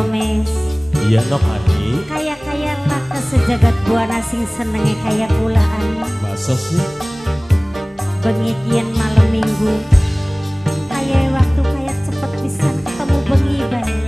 Gomez Iya nok Ani Kaya-kaya lah sejagat buana sing senenge kaya pula Ani Masa sih? Bengikian malam minggu. Kaya waktu kaya cepet bisa ketemu bengi bae.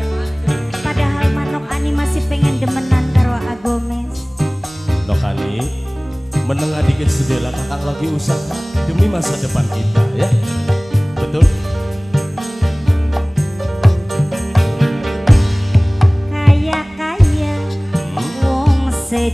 Padahal manok Ani masih pengen demenan karo Gomez Nok Ani Meneng adiknya sedela kakak lagi usaha Demi masa depan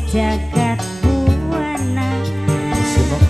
sejagat buana Masih nok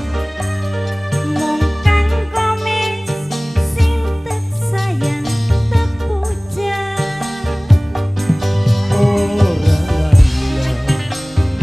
Mung kang Gomez sing tek sayang tek puja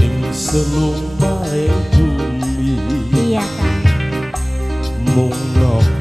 Ing bumi. Iya kan Mung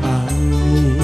Ani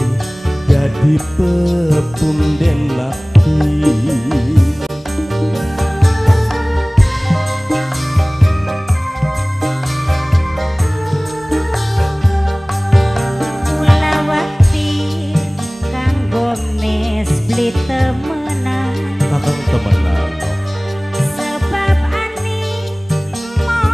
Jadi pepunden laki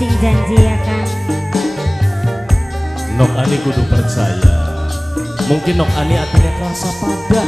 sing janji ya kan Nok Ani kudu percaya. Mungkin Nok Ani akhirnya kerasa pada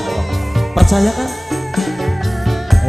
percaya kan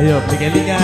ayo kelingan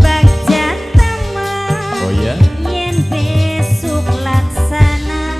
Bagja taman. Oh ya yen besok laksana.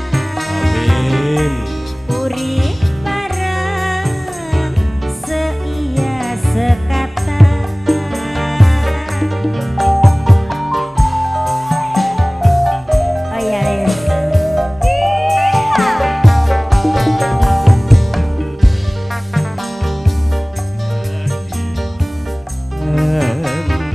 Amin. Urip bareng seia sekata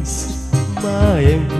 Mas é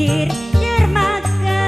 pinggir dermaga.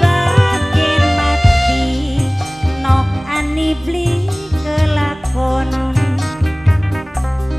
Bagen mati nok anibli kelakon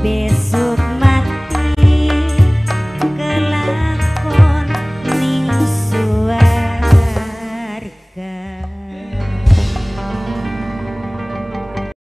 besok